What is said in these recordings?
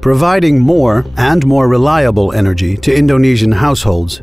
Providing more and more reliable energy to Indonesian households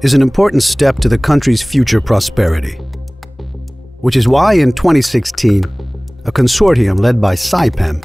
is an important step to the country's future prosperity. Which is why in 2016, a consortium led by Saipem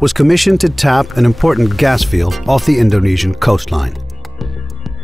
was commissioned to tap an important gas field off the Indonesian coastline.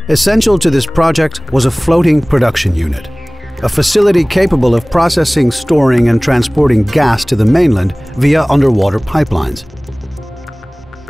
Essential to this project was a floating production unit, a facility capable of processing, storing and transporting gas to the mainland via underwater pipelines.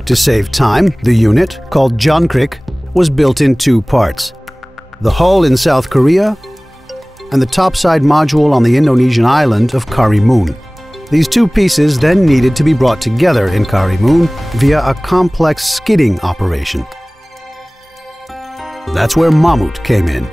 To save time, the unit, called Jangkrik, was built in two parts. The hull in South Korea and the topside module on the Indonesian island of Karimun. These two pieces then needed to be brought together in Karimun via a complex skidding operation. That's where Mammoet came in.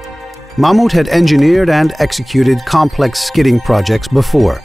Mammoet had engineered and executed complex skidding projects before,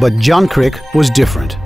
but Jangkrik was different.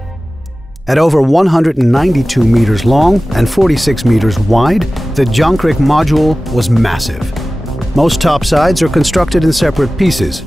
At over 192 meters long and 46 meters wide, the Jangkrik module was massive. Most topsides are constructed in separate pieces,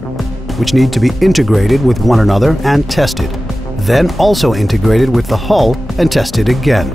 which need to be integrated with one another and tested, then also integrated with the hull and tested again.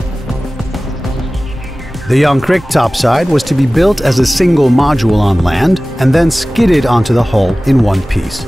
The Jangkrik topside was to be built as a single module on land and then skidded onto the hull in one piece.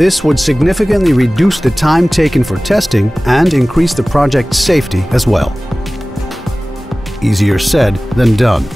This would significantly reduce the time taken for testing and increase the project's safety as well. Easier said than done.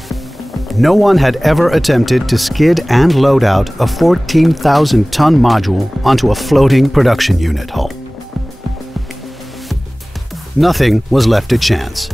No one had ever attempted to skid and load out a 14,000-ton module onto a floating production unit hull. Nothing was left to chance.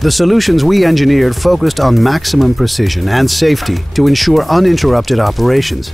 The solutions we engineered focused on maximum precision and safety to ensure uninterrupted operations.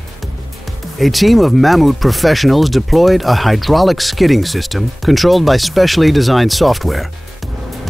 A team of Mammoet professionals deployed a hydraulic skidding system controlled by specially designed software.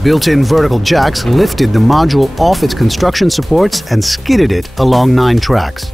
Built-in vertical jacks lifted the module off its construction supports and skidded it along nine tracks.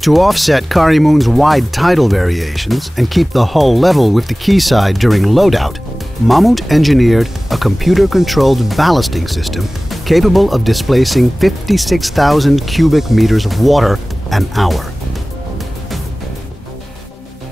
To offset Karimun's wide tidal variations and keep the hull level with the quayside during loadout, Mammoet engineered a computer-controlled ballasting system capable of displacing 56,000 cubic meters of water an hour.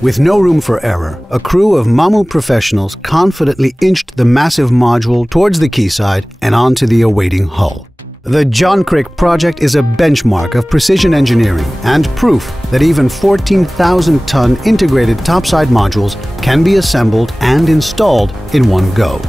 With no room for error, a crew of Mammoet professionals confidently inched the massive module towards the quayside and onto the awaiting hull. The Jangkrik project is a benchmark of precision engineering and proof that even 14,000-ton integrated topside modules can be assembled and installed in one go.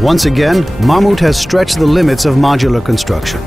Once again, Mammoet has stretched the limits of modular construction,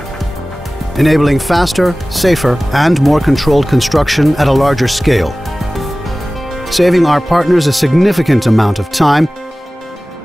enabling faster, safer, and more controlled construction at a larger scale, saving our partners a significant amount of time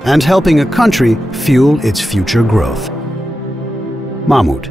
and helping a country fuel its future growth. Mammoet.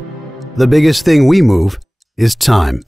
The biggest thing we move is time.